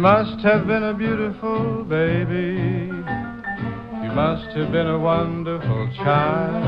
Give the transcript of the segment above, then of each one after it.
You must have been a beautiful baby. You must have been a wonderful child.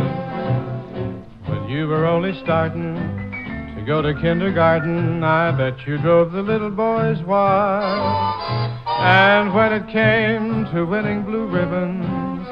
When you were only starting to go to kindergarten, I bet you drove the little boys wild. And when it came to winning blue ribbons,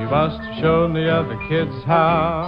you must have shown the other kids how.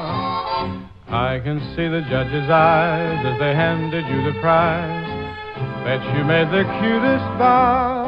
I can see the judge's eyes as they handed you the prize. Bet you made the cutest bow.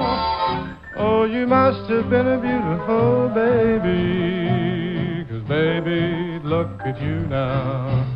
Oh, you must have been a beautiful baby. Cause baby, look at you now.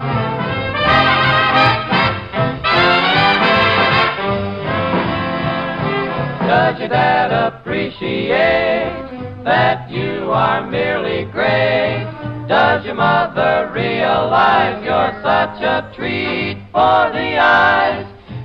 Does your dad appreciate that you are merely great? Does your mother realize you're such a treat for the eyes?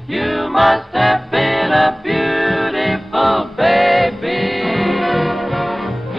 You must have been a beautiful baby.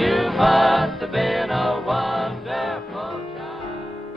You must have been a wonderful child.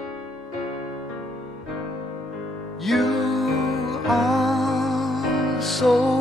You are so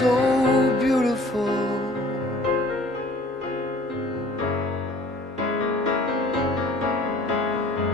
so beautiful.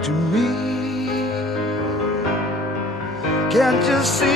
To me, can't you see?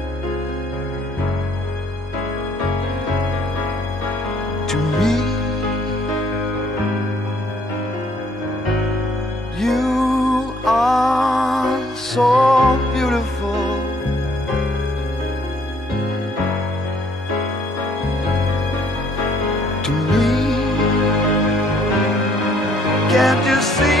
Can't you see?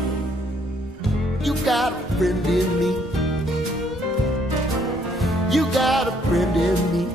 Got a friend in me. You got a friend in me.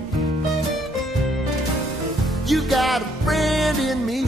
You got a friend in me.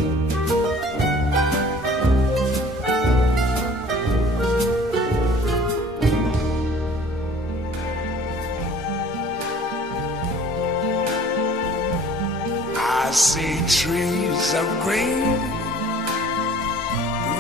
I see trees of green,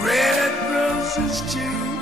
red roses too.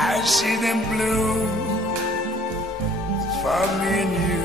I see them bloom for me and you.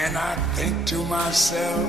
And I think to myself,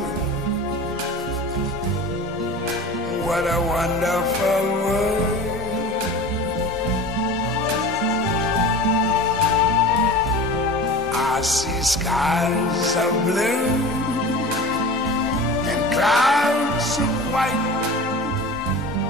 what a wonderful world. I see skies of blue and clouds of white,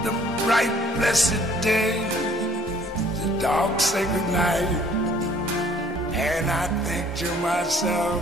the bright blessed day, the dark sacred night, and I think to myself,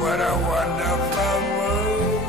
what a wonderful world.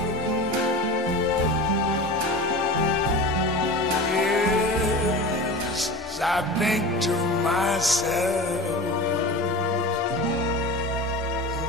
Yes, I think to myself,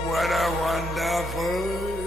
what a wonderful